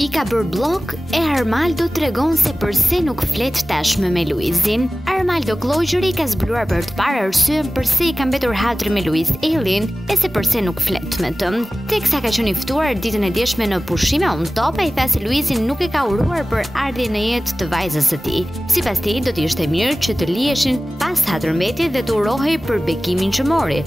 I ka bërë bllok e Armaldo tregon se përse nuk flet tashmë me Luizin. Armaldo Kllogjeri ka zbuluar për të parë arsyen përse i ka mbetur hatri me Luiz Ejllin e se përse nuk flet me të. Teksa ka qenë i ftuar ditën e djeshme në Pushime On Top ai tha se Luizi nuk e ka uruar për ardhjen në jetë të vajzës së tij. Sipas tij, do të ishte mirë që të liheshin pas hatërmbetjet dhe të urohej për bekimin që mori,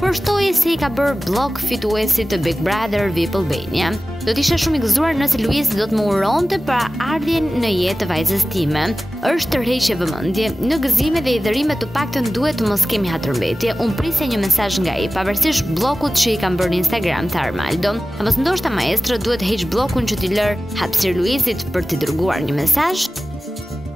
por shtoi se i ka bërë bllok fituesit të Big Brother VIP Albania. Do të isha shumë i gëzuar nëse Luizi do të më uronte për ardhjen në jetë të vajzës sime. Është tërheqje vëmendje, në gëzime dhe hidhërime të paktën duhet të mos kemi hatërmbetje. Unë prisja një mesazh nga ai, pavarësisht bllokut që i kam bërë në Instagram tha Armaldo. A mos ndoshta maestro duhet të heqë bllokun që t'i lërë hapësirë Luizit për t'i dërguar një mesazh?